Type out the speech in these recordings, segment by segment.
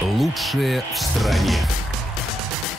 Лучшее в стране.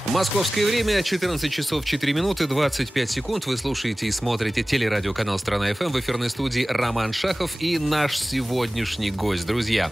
Московское время 14 часов 4 минуты 25 секунд. Вы слушаете и смотрите телерадиоканал «Страна ФМ» в эфирной студии Роман Шахов и наш сегодняшний гость. Друзья,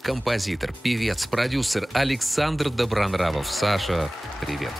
композитор, певец, продюсер Александр Добронравов. Саша, привет.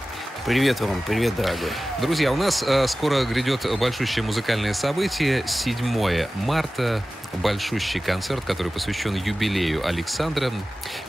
Привет вам, привет, дорогой. Друзья, у нас э, скоро грядет большущее музыкальное событие. 7 марта большущий концерт, который посвящен юбилею Александра,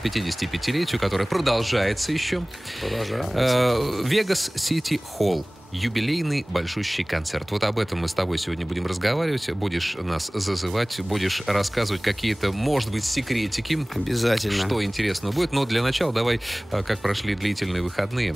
55-летию, который продолжается еще. Продолжается. Вегас Сити Холл юбилейный большущий концерт. Вот об этом мы с тобой сегодня будем разговаривать. Будешь нас зазывать, будешь рассказывать какие-то, может быть, секретики. Обязательно. Что интересного будет. Но для начала давай, э, как прошли длительные выходные.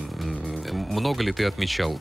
Много ли ты отмечал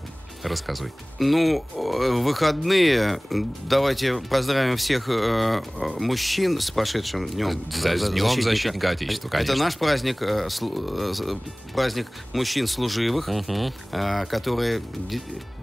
Рассказывай. Ну, э, выходные. Давайте поздравим всех э, мужчин с прошедшим днем. За, за, днем защитника Отечества, конечно. Это наш праздник, э, э, праздник мужчин служивых, угу. э, которые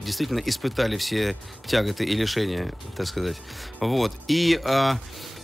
действительно испытали все тяготы и лишения, так сказать. Вот. И э,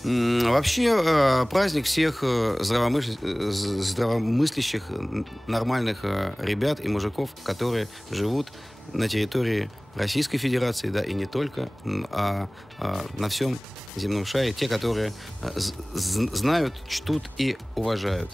Вообще э, праздник всех э, здравомыслящих, нормальных ребят и мужиков, которые живут на территории Российской Федерации, да, и не только, а, а на всем земном шаре, те, которые а, знают, чтут и уважают.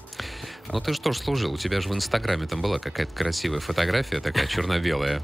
Ну ты же тоже служил, у тебя же в Инстаграме там была какая-то красивая фотография, такая черно-белая.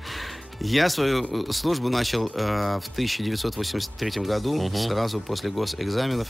Я свою э, службу начал э, в 1983 году, угу. сразу после госэкзаменов.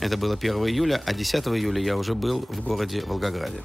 Это было 1 июля, а 10 июля я уже был в городе Волгограде.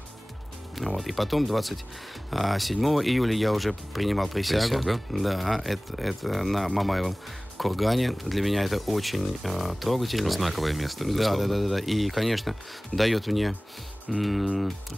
Вот. И потом 27 июля я уже принимал присягу. Присяга? Да, это, это на Мамаевом кургане. Для меня это очень э, трогательно. Знаковое место, Да, да, да, да, да. И, конечно, дает мне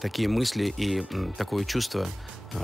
такие мысли и м, такое чувство, э,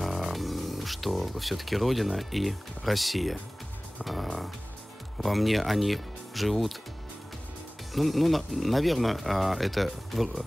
что все-таки Родина и Россия. Э, во мне они живут ну, ну на, наверное, а, это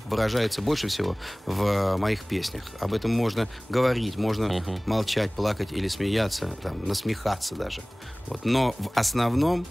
выражается больше всего в моих песнях. Об этом можно говорить, можно uh-huh. молчать, плакать или смеяться, там, насмехаться даже. Вот. Но в основном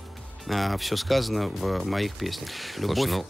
а, все сказано в моих песнях. Любовь. Слушай, ну,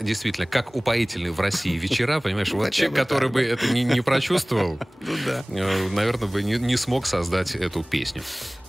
действительно, как упоительны в России вечера, понимаешь? Вот человек, который бы это не, не прочувствовал, ну э, наверное, бы не смог создать эту песню.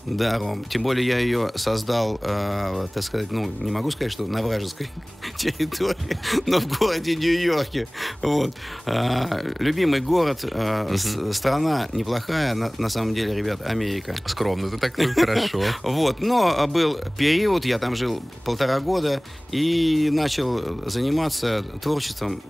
Да, Ром. Тем более я ее создал, э, так сказать, ну, не могу сказать, что на вражеской территории, но в городе Нью-Йорке. Вот. Э, любимый город, э, угу. с, страна неплохая, на, на самом деле, ребят, Америка. Скромно, ты так хорошо. Вот. Но был период, я там жил полтора года и начал заниматься творчеством,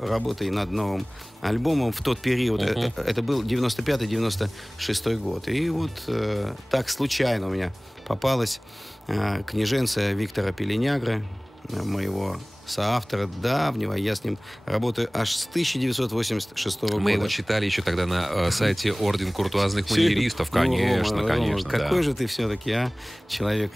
работой над новым альбомом в тот период. Uh-huh. Это, это был 95-96 год. И вот э, так случайно у меня попалась э, книженция Виктора Пеленягра, э, моего соавтора давнего. Я с ним работаю аж с 1986 года. Мы его читали еще тогда на э, сайте Орден куртуазных маньеристов. Конечно, Рома, конечно. Рома, какой же ты все-таки, а? Человек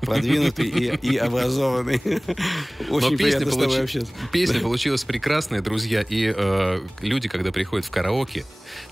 продвинутый и, и образованный. Очень приятно с тобой общаться. Песня получилась прекрасная, друзья. И э, люди, когда приходят в караоке,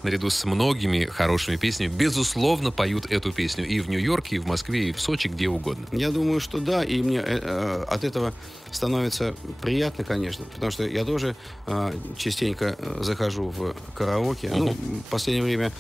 наряду с многими хорошими песнями, безусловно, поют эту песню и в Нью-Йорке, и в Москве, и в Сочи, где угодно. Я думаю, что да, и мне э, э от этого становится приятно, конечно, потому что я тоже э, частенько э, захожу в караоке. Uh-huh. Ну, в последнее время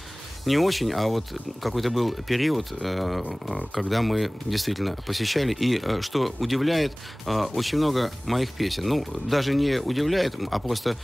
не очень, а вот какой-то был период, э, э, когда мы действительно посещали. И э, что удивляет, очень много моих песен. Ну, даже не удивляет, а просто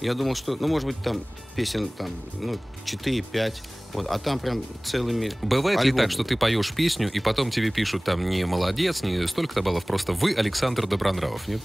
я думал, что, ну, может быть, там песен там, ну, 4-5. Вот, а там прям целыми Бывает альбомами. ли так, что ты поешь песню, и потом тебе пишут там не молодец, не столько-то баллов, просто вы Александр Добронравов, нет?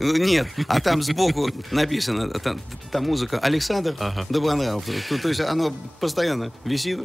Ну, нет, а там сбоку написано, та, та музыка Александр. Добронравов. То, есть оно постоянно висит.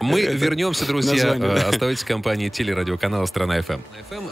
Мы вернемся, друзья. Э, оставайтесь в компании телерадиоканала «Страна FM».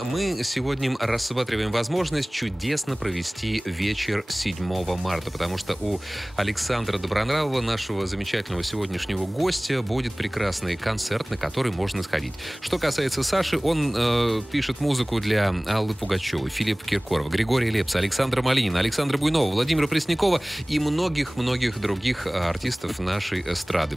Мы сегодня рассматриваем возможность чудесно провести вечер 7 марта, потому что у Александра Добронравова, нашего замечательного сегодняшнего гостя, будет прекрасный концерт, на который можно сходить. Что касается Саши, он э, пишет музыку для Аллы Пугачевой, Пугачевой, Филиппа Киркорова, Григория Лепса, Александра Малинина, Александра Буйнова, Владимира Преснякова и многих-многих других э, артистов нашей эстрады.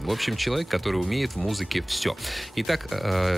В общем, человек, который умеет в музыке все. Итак,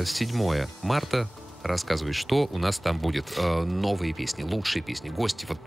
7 э, марта рассказывай, что у нас там будет. Э, новые песни, лучшие песни, гости. Вот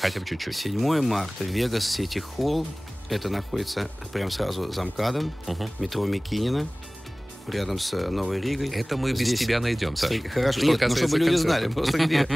Хотя бы чуть-чуть. 7 марта, Вегас Сити Холл. Это находится прямо сразу за МКАДом, угу. метро Микинина рядом с э, Новой Ригой. Это мы Здесь... без тебя найдем, Саша. Хорошо, Что ну, чтобы люди знали, просто где.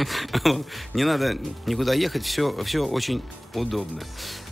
Не надо никуда ехать, все, все очень удобно.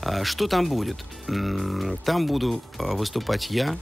А, что там будет? Там буду а, выступать я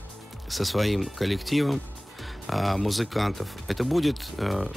со своим коллективом а, музыкантов. Это будет, э,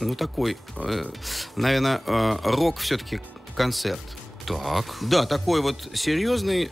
ну, такой, э, наверное, рок все-таки концерт. Так. Да, такой вот серьезный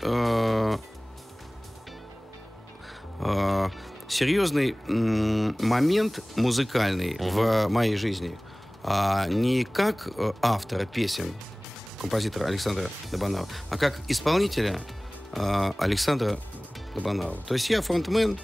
серьезный момент музыкальный в моей жизни. А не как э, автора песен, композитора Александра Добанова, а как исполнителя э, Александра Добанова. То есть я фронтмен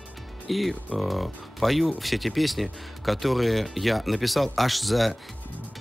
и э, пою все те песни, которые я написал аж за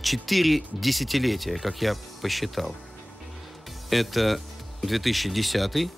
четыре десятилетия, как я посчитал. Это 2010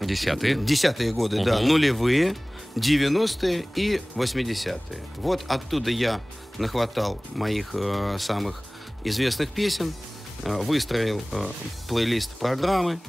Десятые? Десятые годы, угу. да, нулевые. 90-е и 80-е. Вот оттуда я нахватал моих э, самых известных песен, э, выстроил э, плейлист программы.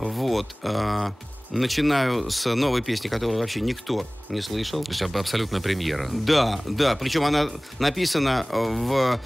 Вот. Э, начинаю с новой песни, которую вообще никто не слышал. То есть абсолютно премьера. Да, да. Причем она написана в...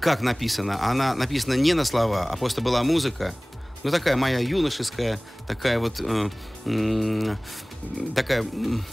Как написана? Она написана не на слова, а просто была музыка, ну, такая моя юношеская, такая вот... Э, э, такая...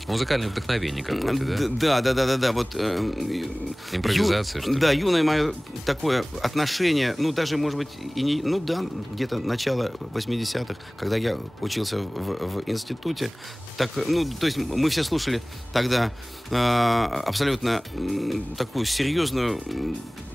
Музыкальное вдохновение какое-то, да? Да, да, да, да, да. Вот, э, Импровизация, ю, что ли? Да, юное мое такое отношение, ну, даже, может быть, и не... Ну, да, где-то начало 80-х, когда я учился в, в институте. Так, ну, то есть мы все слушали тогда э, абсолютно э, такую серьезную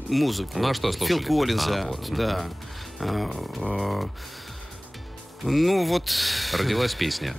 музыку. Ну, а что слушали? Фил Коллинза, а, вот. да. Э, э, ну вот... Родилась песня.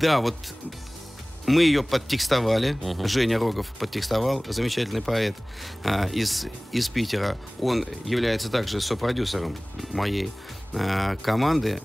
Да, вот мы ее подтекстовали. Угу. Женя Рогов подтекстовал, замечательный поэт а, из, из Питера. Он является также сопродюсером моей а, команды,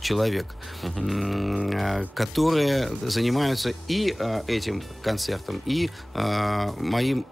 человек, угу. а, которые занимаются и а, этим концертом, и а, моим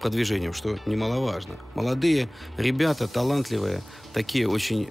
продвижением, что немаловажно. Молодые ребята, талантливые, такие очень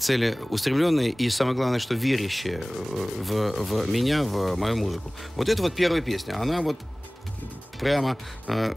целеустремленные и, самое главное, что верящие в, в меня, в мою музыку. Вот это вот первая песня. Она вот прямо э,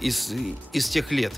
из, из тех лет.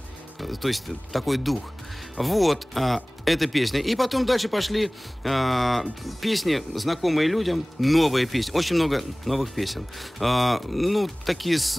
То есть такой дух. Вот а, эта песня. И потом дальше пошли а, песни, знакомые людям, новые песни. Очень много новых песен. А, ну, такие с,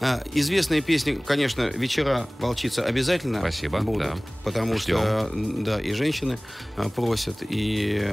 а, известные песни, конечно, вечера волчица обязательно Спасибо, будут. Да. Потому Ждем. что, да, и женщины а, просят, и,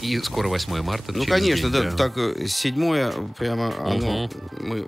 и... И скоро 8 марта. Ну, конечно, день, да, да. Так, седьмое прямо оно, угу. мы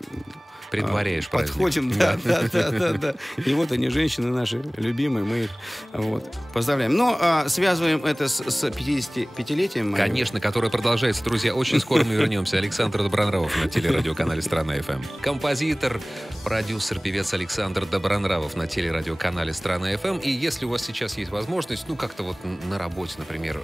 Предваряешь а, Подходим, да, да, да, да, да. И вот они, женщины наши любимые, мы их вот, поздравляем. Но а, связываем это с, с 55-летием. Конечно, которое продолжается, друзья. Очень скоро мы вернемся. Александр Добронравов на телерадиоканале «Страна FM». Композитор, продюсер, певец Александр Добронравов на телерадиоканале «Страна FM». И если у вас сейчас есть возможность, ну, как-то вот на работе, например,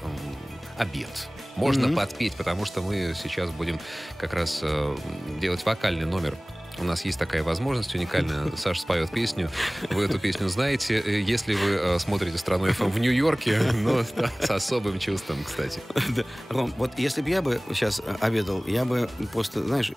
обед, можно mm-hmm. подпеть, потому что мы сейчас будем как раз э, делать вокальный номер у нас есть такая возможность уникальная. Саша споет песню. Вы эту песню знаете. Э, если вы э, смотрите «Страну ФМ» в Нью-Йорке, ну, с особым чувством, кстати. Ром, вот если бы я бы сейчас э, обедал, я бы просто, знаешь,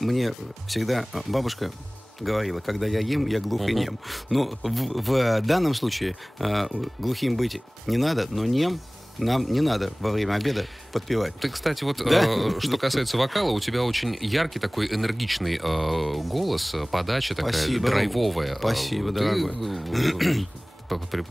мне всегда бабушка говорила, когда я ем, я глух и нем. Но в, в данном случае э, глухим быть не надо, но нем нам не надо во время обеда подпевать. Ты, кстати, вот да? э, что касается вокала, у тебя очень яркий такой энергичный э, голос, э, подача такая Спасибо. драйвовая. Спасибо, Ты, дорогой.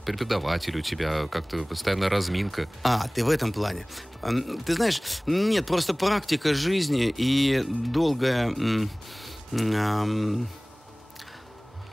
преподаватель у тебя, как-то постоянная разминка. А, ты в этом плане. Ты знаешь, нет, просто практика жизни и долгая...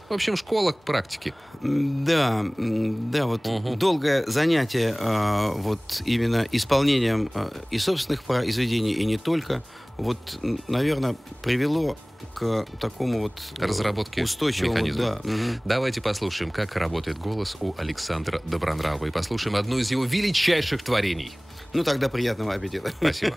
В общем, школа практики. Да, да, вот угу. долгое занятие э, вот именно исполнением э, и собственных произведений, и не только, вот, наверное, привело к такому вот разработке устойчивому механизма. Да. Угу. Давайте послушаем, как работает голос у Александра Добронравова и послушаем одно из его величайших творений. Ну тогда приятного аппетита. Спасибо.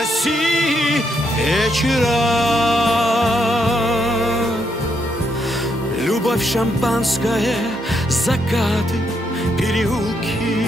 России вечера. Любовь шампанское, закаты, переулки.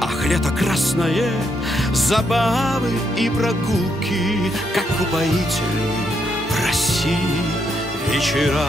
Ах, лето красное, забавы и прогулки, Как упоительны в России вечера.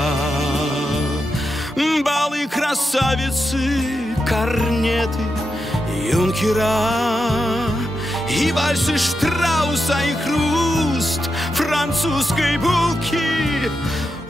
Балы красавицы, корнеты, юнкера И вальсы Штрауса и хруст французской булки.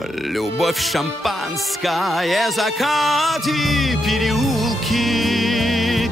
Любовь шампанское, закаты, переулки.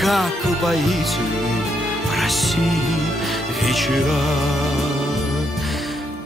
Как упоительны в России вечера.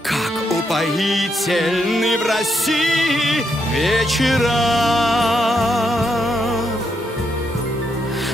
Как упоительны в России вечера.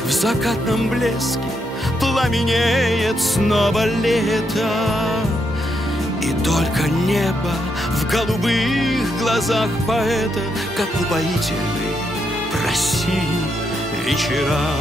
В закатном блеске пламенеет снова лето И только небо в голубых глазах поэта Как упоительны в России вечера.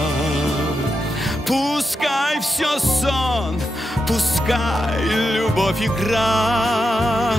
Пускай все сон, пускай любовь игра.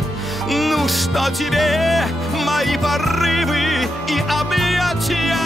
Ну что тебе мои порывы и объятия?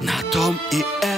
На том и этом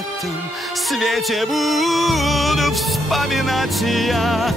свете буду вспоминать я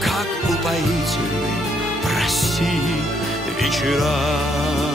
Как упоительны в России вечера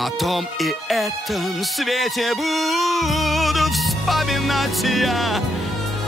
На том и этом свете буду вспоминать я,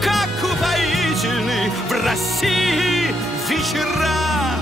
как упоительны в России вечера.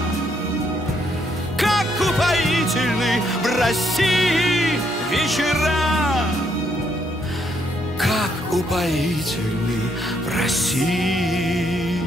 Как упоительны в России вечера Как упоительны в России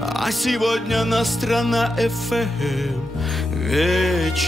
А сегодня на страна FM вечера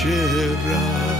М-м-м.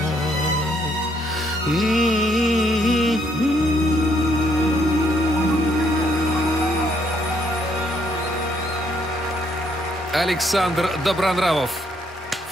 Александр Добронравов.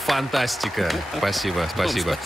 Фантастика. Спасибо, спасибо.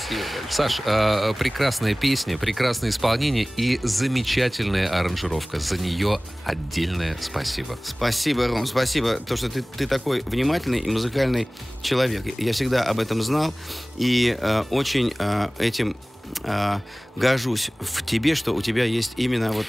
Саш, э, прекрасная песня, прекрасное исполнение и замечательная аранжировка. За нее отдельное спасибо. Спасибо, Ром, спасибо. То, что ты, ты такой внимательный и музыкальный человек. Я всегда об этом знал и э, очень э, этим э, горжусь в тебе, что у тебя есть именно вот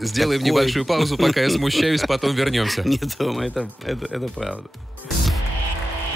Сделаем Такой. небольшую паузу, пока я смущаюсь, потом вернемся. Не дома, это, это, это правда.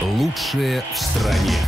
Лучшее в стране.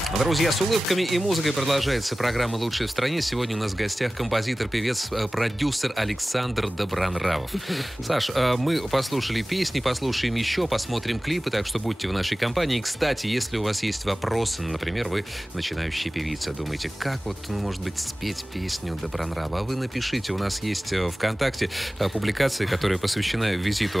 Друзья, с улыбками и музыкой продолжается программа «Лучшие в стране». Сегодня у нас в гостях композитор, певец, э, продюсер Александр Добронравов. Саш, э, мы послушали песни, послушаем еще, посмотрим клипы, так что будьте в нашей компании. И, кстати, если у вас есть вопросы, например, вы начинающая певица, думаете, как вот, ну, может быть, спеть песню Добронрава, а вы напишите. У нас есть э, ВКонтакте публикация, которая посвящена визиту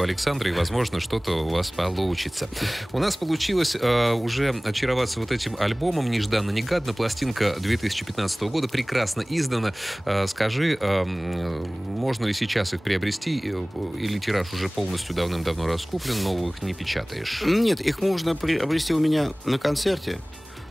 Александра, и, возможно, что-то у вас получится. У нас получилось э, уже очароваться вот этим альбомом «Нежданно-негаданно». Пластинка 2015 года прекрасно издана. Э, скажи, э, м, можно ли сейчас их приобрести, э, или тираж уже полностью давным-давно раскуплен, новых не печатаешь? Нет, их можно приобрести у меня на концерте.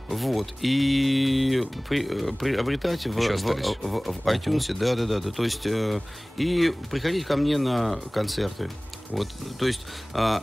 Вот. И при- э, приобретать в, Еще в, в- в iTunes. Да, да, да, да. То есть э, и приходить ко мне на концерты. Вот, то есть а,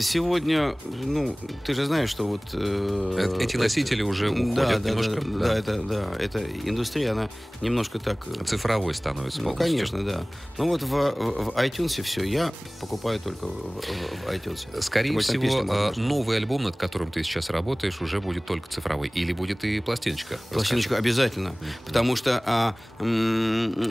сегодня, ну, ты же знаешь, что вот... э, Э, эти носители уже да, уходят да, немножко? Да, Да. да, это, да, эта индустрия, она немножко так... э, Цифровой становится Ну, полностью. конечно, да. Ну вот в, в, в iTunes все, я покупаю только в, в- в iTunes. Скорее Тем более, там всего, э, можно новый альбом, над которым ты сейчас работаешь, уже будет только цифровой. Или будет и пластиночка? Пластиночку обязательно. Потому что а, м,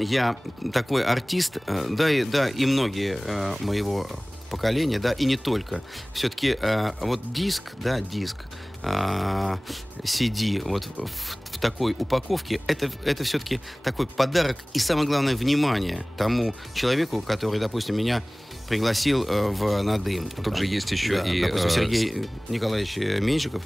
я такой артист, э, да, и, да, и многие э, моего поколения, да, и не только. Все-таки э, вот диск, да, диск, э, CD, вот в, в такой упаковке, это, это все-таки такой подарок и, самое главное, внимание тому человеку, который, допустим, меня пригласил э, в Надым. Тут да. же есть еще да, и... Допустим, э, Сергей Николаевич Меньшиков,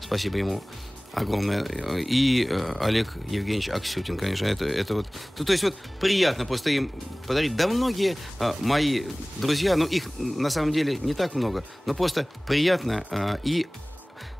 спасибо ему огромное. И э, Олег Евгеньевич Аксютин, конечно, это, это вот... То, то есть вот приятно просто им подарить. Да многие э, мои друзья, ну их на самом деле не так много, но просто приятно э, и э,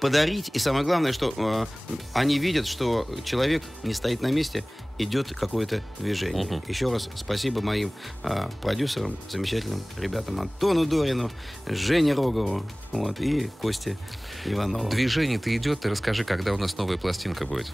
подарить. И самое главное, что э, они видят, что человек не стоит на месте, идет какое-то движение. Угу. Еще раз спасибо моим э, продюсерам, замечательным ребятам Антону Дорину, Жене Рогову вот, и Косте Иванову. Движение-то идет. Ты расскажи, когда у нас новая пластинка будет.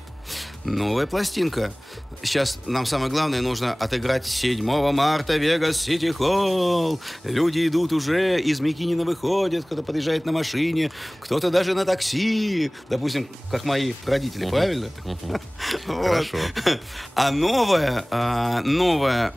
Новая пластинка. Сейчас нам самое главное нужно отыграть 7 марта Вегас Сити Холл. Люди идут уже, из Микинина выходят, кто-то подъезжает на машине, кто-то даже на такси. Допустим, как мои родители, угу. правильно? Угу. Хорошо. А новое, а, новое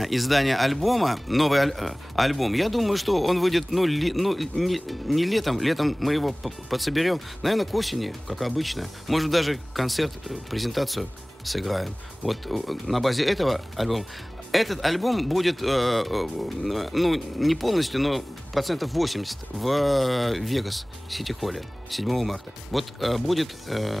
издание альбома, новый аль, э, альбом, я думаю, что он выйдет, ну, ли, ну не, не летом, летом мы его подсоберем, наверное, к осени, как обычно. Может, даже концерт, э, презентацию сыграем. Вот э, на базе этого альбома. Этот альбом будет, э, э, ну, не полностью, но процентов 80 в Вегас Сити Холле 7 марта. Вот э, будет э,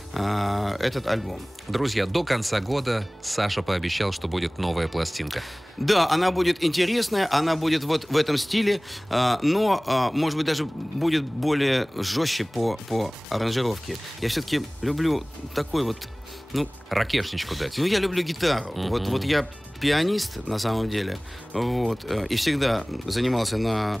э, этот альбом. Друзья, до конца года Саша пообещал, что будет новая пластинка. Да, она будет интересная, она будет вот в этом стиле, э, но, э, может быть, даже будет более жестче по, по аранжировке. Я все-таки люблю такой вот ну, ракешничку дать. Ну, я люблю гитару. Mm-hmm. Вот, вот я пианист, на самом деле, вот, э, и всегда занимался на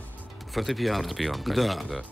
фортепиано. Фортепиано, конечно, да. да.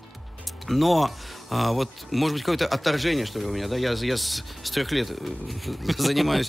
Но а, вот, может быть, какое-то отторжение, что ли, у меня, да, я, я с, с трех лет э, занимаюсь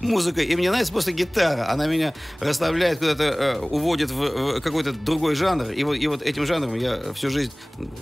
музыкой, и мне нравится просто гитара, она меня расставляет куда-то, э, уводит в, какой-то другой жанр, и вот, и вот этим жанром я всю жизнь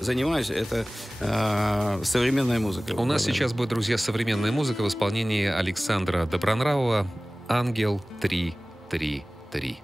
занимаюсь, это э, современная музыка. У нас сейчас будет, друзья, современная музыка в исполнении Александра Добронравова «Ангел 333».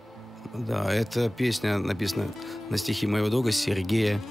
Да, эта песня написана на стихи моего друга Сергея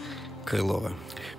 Крылова.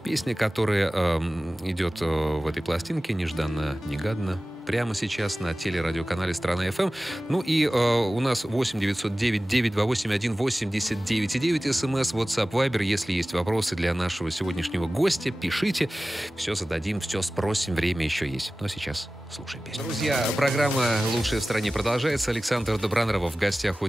Песня, которая э, идет в этой пластинке, нежданно-негаданно, прямо сейчас на телерадиоканале «Страна FM». Ну и э, у нас 8 909 928 189 и 9 смс, WhatsApp, Viber. Если есть вопросы для нашего сегодняшнего гостя, пишите. Все зададим, все спросим. Время еще есть. Но сейчас слушаем песню. Друзья, программа «Лучшая в стране» продолжается. Александр Добранрова в гостях у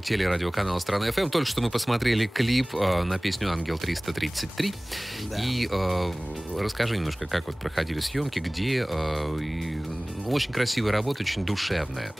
телерадиоканала «Страна FM». Только что мы посмотрели клип э, на песню «Ангел 333». Да. И э, расскажи немножко, как вот проходили съемки, где. Э, и, ну, очень красивая работа, очень душевная.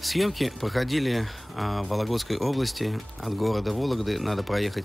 Съемки проходили а, в Вологодской области. От города Вологды надо проехать,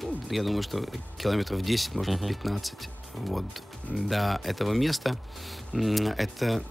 ну, я думаю, что километров 10, может 15 вот, до этого места. Это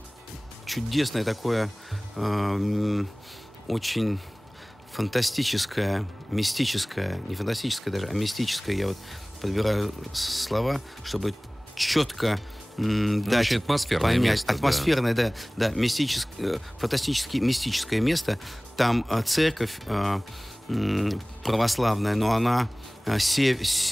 чудесное такое, э, очень фантастическое, мистическое, не фантастическое даже, а мистическое, я вот подбираю слова, чтобы четко ну, дать очень атмосферное понять. Место, атмосферное, да, да, да мистическое, э, фантастически мистическое место. Там э, церковь э, православная, но она сев,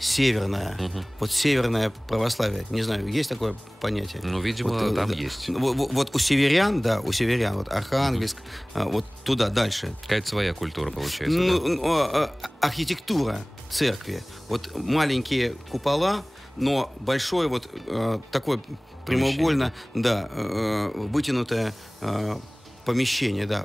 северная. Угу. Вот северное православие. Не знаю, есть такое понятие? Ну, видимо, вот, э, там да, есть. Вот, вот у северян, да, у северян, вот Архангельск, угу. вот туда, дальше. Какая-то своя культура получается. Ну, да? ну архитектура церкви. Вот маленькие купола, но большое вот э, такое прямоугольно, да, э, вытянутое э, помещение, да,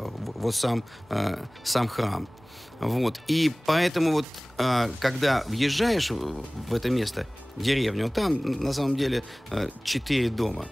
вот сам, э, сам храм. Вот. И поэтому вот, э, когда въезжаешь в это место, деревню, там на самом деле э, четыре дома.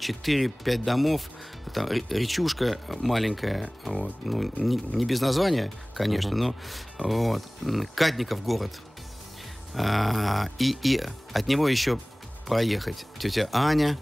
4-5 домов, там речушка маленькая, вот, ну, не, не без названия, конечно, uh-huh. но вот, Кадников город, а, и, и от него еще проехать. Тетя Аня,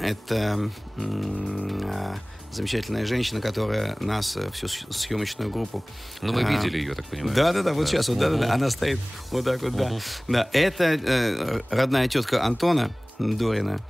это а, замечательная женщина, которая нас, э, всю съемочную группу... Ну, мы а, видели ее, так понимаю. Да-да-да, вот да. сейчас, вот, да-да-да, она стоит вот так вот, угу. да. Да, это э, родная тетка Антона Дорина.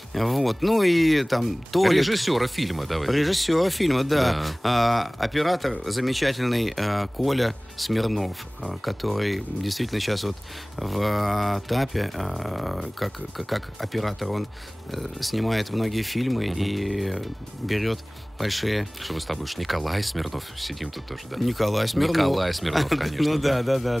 Вот. Ну и там Толик. Режиссера фильма, давай. Режиссера фильма, да. да. А, оператор замечательный а, Коля Смирнов, а, который действительно сейчас вот в ТАПе, а, как, как оператор, он а, снимает многие фильмы угу. и берет большие... Что мы с тобой, Николай Смирнов сидим тут тоже, да? Николай Смирнов. Николай Смирнов, конечно. Ну да, да, да,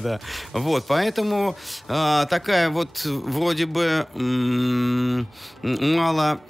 да. Вот, поэтому а, такая вот вроде бы мало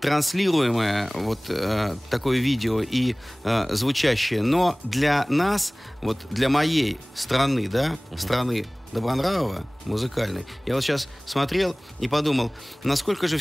транслируемое вот а, такое видео и а, звучащее, но для нас, вот для моей страны, да, страны Добронравова, музыкальный, я вот сейчас смотрел и подумал, насколько же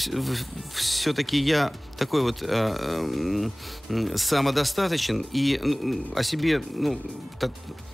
все-таки я такой вот э, э, самодостаточен и ну, о себе, ну, так,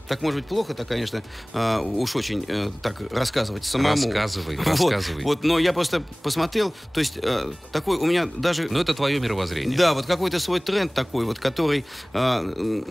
так может быть плохо, так, конечно, э, уж очень э, так рассказывать самому. Рассказывай, вот, рассказывай. Вот, но я просто посмотрел, то есть э, такой у меня даже... Ну, это твое мировоззрение. Да, вот какой-то свой тренд такой, вот, который... Э,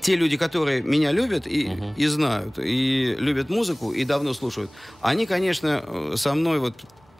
те люди, которые меня любят и, угу. и знают, и любят музыку, и давно слушают, они, конечно, э, со мной вот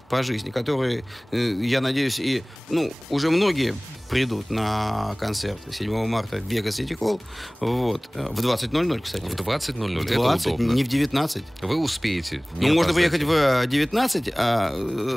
по жизни, которые, э, я надеюсь, и, ну, уже многие придут на концерт 7 марта в Вега Сити Холл, вот, э, в 20.00, кстати. В 20.00, это 20, удобно. не в 19. Вы успеете. Ну, можно поехать в 19, а,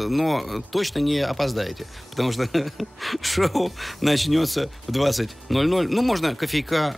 но точно не опоздаете, потому что шоу начнется в 20.00. Ну, можно кофейка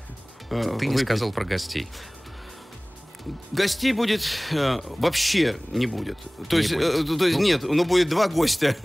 Э, Ты не сказал про гостей. Гостей будет э, вообще не будет. То не есть, будет. Э, то есть ну, нет, но будет два гостя.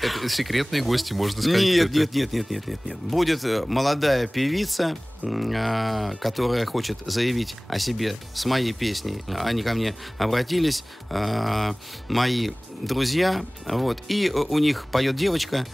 Это секретные гости, можно сказать. Нет, нет, нет, нет, нет, нет, нет. Будет э, молодая певица, э, которая хочет заявить о себе с моей песней. Они ко мне обратились, э, мои друзья, вот. И у них поет девочка,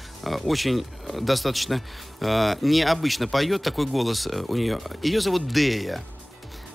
очень достаточно необычно поет, такой голос у нее. Ее зовут Дея.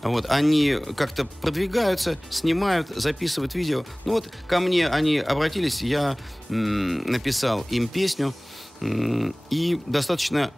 Вот, они как-то продвигаются, снимают, записывают видео. Ну вот ко мне они обратились, я написал им песню, и достаточно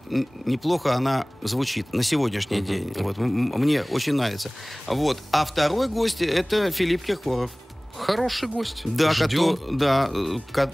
неплохо она звучит на сегодняшний uh-huh. день. Вот, мне очень нравится. Вот. А второй гость это Филипп Киркоров. Хороший гость. Да, кото, да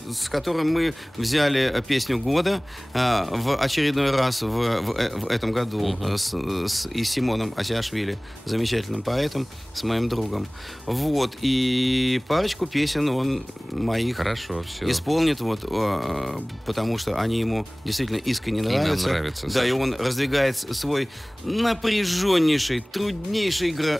с которым мы взяли песню года э, в очередной раз в, в, э, в этом году угу. с, с, и Симоном Асиашвили, замечательным поэтом, с моим другом. Вот. И парочку песен он моих Хорошо, все. исполнит, вот, э, потому что они ему действительно искренне нравятся. И нравится. Да, и он раздвигает свой напряженнейший, труднейший гра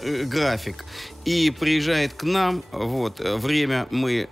график и приезжает к нам. Вот, время мы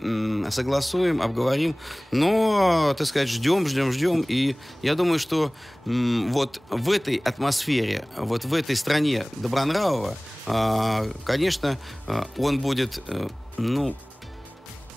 согласуем, обговорим, но, так сказать, ждем, ждем, ждем. И я думаю, что вот в этой атмосфере, вот в этой стране Добронравова, а, конечно, а, он будет, э, ну,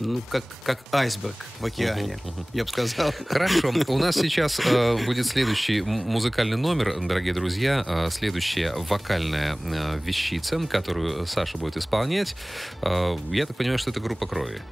ну, как, как айсберг в океане, uh-huh, uh-huh. я бы сказал. Хорошо. У нас сейчас э, будет следующий музыкальный номер, дорогие друзья. Э, следующая вокальная э, вещица, которую Саша будет исполнять. Э, я так понимаю, что это группа крови.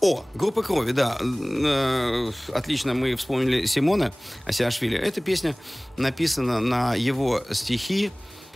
О, группа крови, да. Э, отлично, мы вспомнили Симона Асиашвили. Эта песня написана на его стихи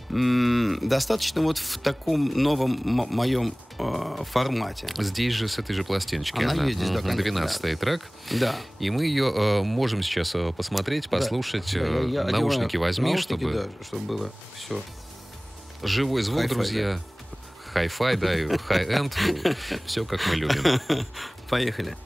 достаточно вот в таком новом моем э, формате. Здесь же с этой же пластиночки она, она здесь, да, 12 да. трек. Да. И мы ее э, можем сейчас э, посмотреть, послушать. Да. Э, я, я наушники возьми, наушники, чтобы... Да, чтобы было все. Живой звук, друзья. Хай-фай, да, и хай-энд. Все, как мы любим. Поехали.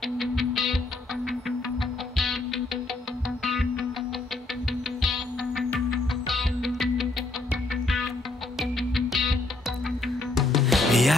Я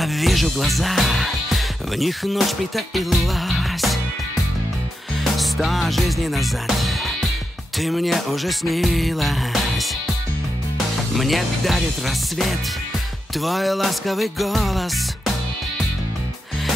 вижу глаза, в них ночь притаилась. Сто жизней назад ты мне уже снилась. Мне дарит рассвет твой ласковый голос.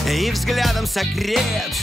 И взглядом согрет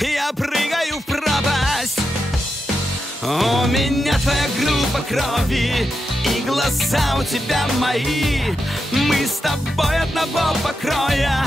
я прыгаю в пропасть. У меня твоя группа крови и глаза у тебя мои. Мы с тобой одного покроя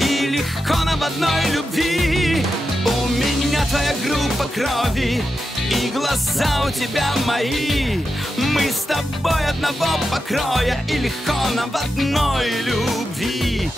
И легко нам в одной любви. У меня твоя группа крови И глаза у тебя мои. Мы с тобой одного покроя И легко нам в одной любви.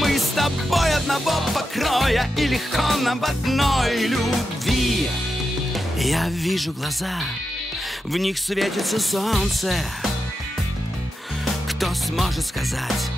Мы с тобой одного покроя И легко нам в одной любви. Я вижу глаза, в них светится солнце. Кто сможет сказать,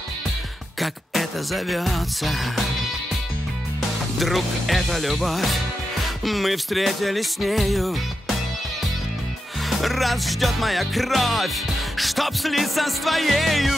как это зовется? Друг, это любовь, мы встретились с нею. Раз ждет моя кровь, чтоб слиться с твоею.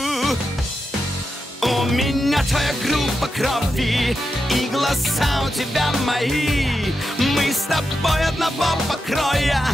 У меня твоя группа крови И глаза у тебя мои. Мы с тобой одного покроя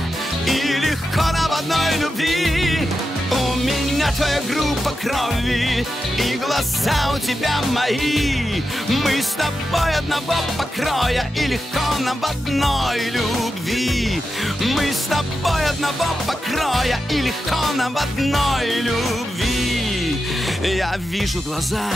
И легко нам в одной любви. У меня твоя группа крови И глаза у тебя мои. Мы с тобой одного покроя И легко нам в одной любви. Мы с тобой одного покроя И легко нам в одной любви. Я вижу глаза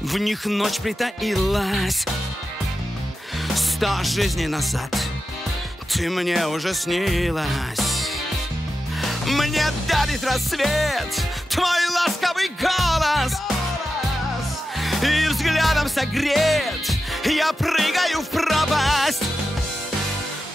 В них ночь притаилась. Сто жизней назад Ты мне уже снилась. Мне дарит рассвет Твой ласковый голос. И взглядом согрет. Я прыгаю в пропасть.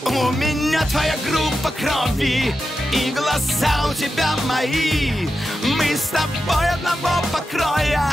У меня твоя группа крови И глаза у тебя мои. Мы с тобой одного покроя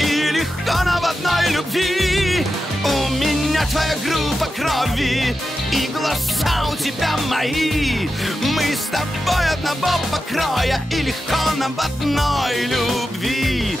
И легко нам в одной любви. У меня твоя группа крови и глаза у тебя мои. Мы с тобой одного покроя И легко нам в одной любви.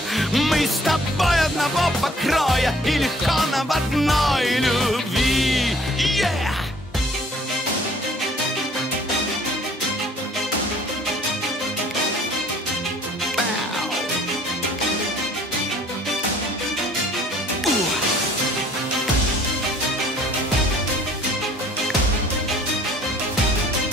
Мы с тобой одного покроя И легко нам в одной любви. Yeah!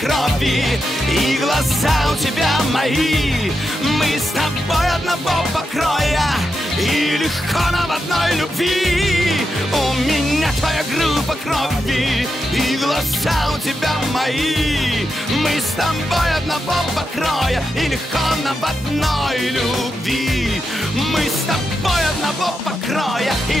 Крови И глаза у тебя мои. Мы с тобой одного покроя И легко нам одной любви. У меня твоя группа крови И глаза у тебя мои. Мы с тобой одного покроя И легко нам одной любви. Мы с тобой одного покроя И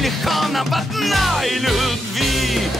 легко нам одной любви.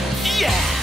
Yeah!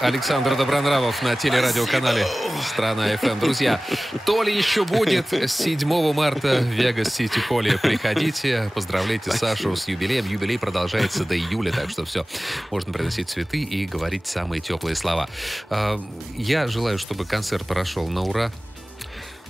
Александр Добронравов на телерадиоканале «Страна FM». Друзья, то ли еще будет 7 марта в Вегас-Сити Холле. Приходите, поздравляйте Сашу с юбилеем. Юбилей продолжается до июля, так что все. Можно приносить цветы и говорить самые теплые слова. А, я желаю, чтобы концерт прошел на ура.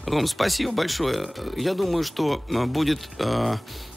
Ром, спасибо большое. Я думаю, что будет э,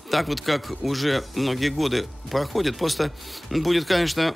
так вот, как уже многие годы проходят, просто будет, конечно,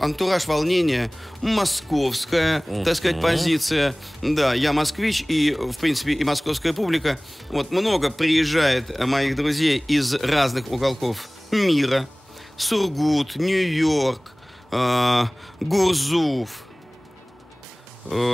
антураж волнения, московская, uh-huh. так сказать, позиция. Да, я москвич, и, в принципе, и московская публика. Вот много приезжает моих друзей из разных уголков мира. Сургут, Нью-Йорк, э, Гурзуф,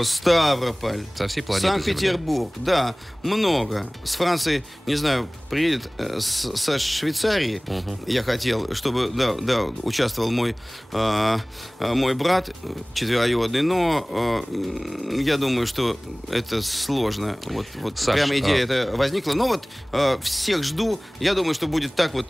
Ставрополь, Со всей планеты Санкт-Петербург, да, много. С Франции, не знаю, приедет э, с, со Швейцарии. Угу. Я хотел, чтобы, да, да, участвовал мой, э, мой брат четвероюродный, но э, я думаю, что это сложно. Вот, вот Саш, прямо идея а... это возникла. Но вот э, всех жду. Я думаю, что будет так вот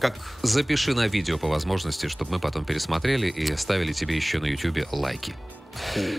как... Запиши на видео по возможности, чтобы мы потом пересмотрели и ставили тебе еще на YouTube лайки.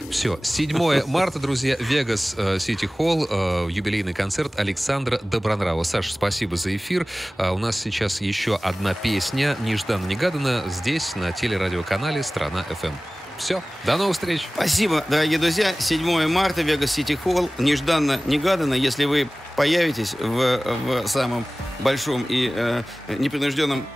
Все, 7 марта, друзья, Вегас э, Сити Холл, э, юбилейный концерт Александра Добронрава. Саша, спасибо за эфир. А у нас сейчас еще одна песня, нежданно-негаданно, здесь, на телерадиоканале «Страна FM». Все, до новых встреч. Спасибо, дорогие друзья. 7 марта, Вегас Сити Холл. Нежданно-негаданно, если вы появитесь в, в самом большом и э, непринужденном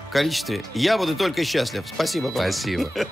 количестве, я буду только счастлив. Спасибо. Папа. Спасибо.